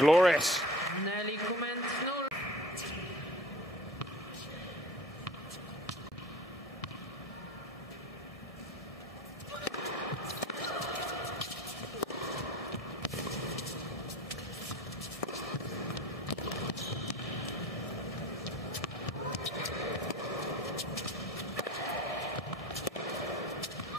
glorious.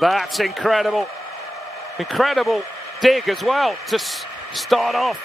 That's incredible. Incredible dig as well to start off.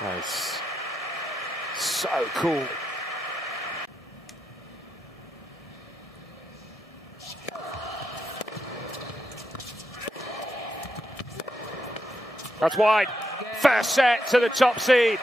Nice. So cool. That's wide. First set to the top seed.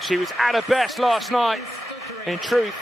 She was at her best last night. In truth,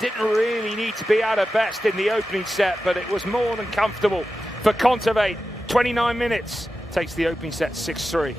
didn't really need to be at her best in the opening set, but it was more than comfortable for Kontaveit. 29 minutes takes the opening set 6 3.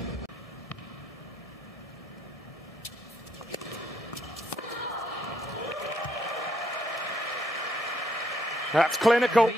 That's clinical.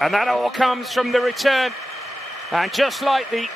And that all comes from the return. And just like the.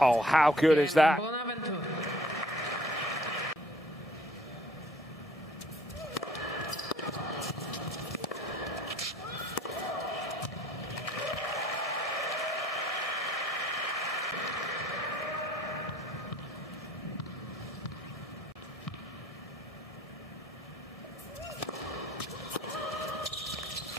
Oh, how good is that? Bonaventure.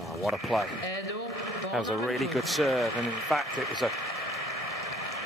Oh, what a play. That was a really good serve, and in fact, it was a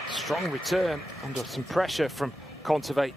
strong return under some pressure from Kontaveit.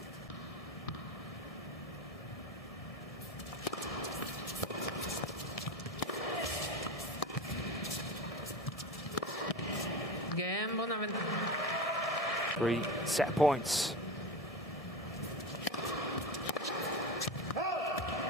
Three set points.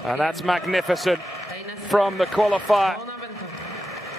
And that's magnificent from the qualifier.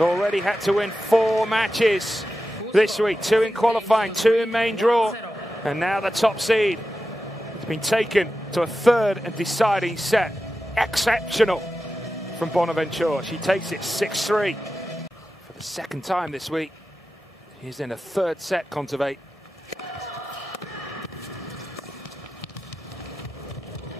Already had to win four matches this week two in qualifying, two in main draw, and now the top seed. It's been taken to a third and deciding set. Exceptional from Bonaventure. She takes it 6 3 for the second time this week. He's in a third set, Kontaveit.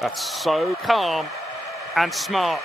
That's so calm and smart.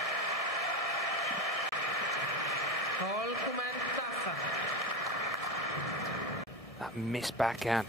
that miss backhand.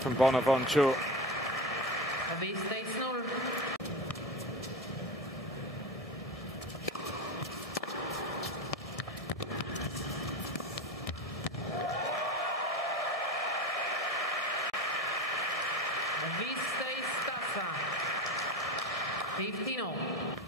From Bonaventure. Vista Stasa, 15 0.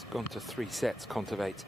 Has gone to three sets, Kontaveit.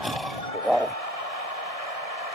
Oh, wow.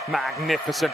Magnificent.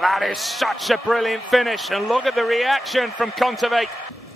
That is such a brilliant finish, and look at the reaction from Kontaveit.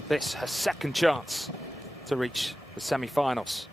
This her second chance to reach the semi-finals.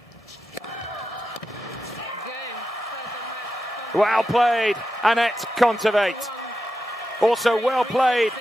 Well played, Anett Kontaveit. Also well played,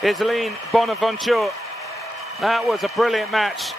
Ysaline Bonaventure. That was a brilliant match.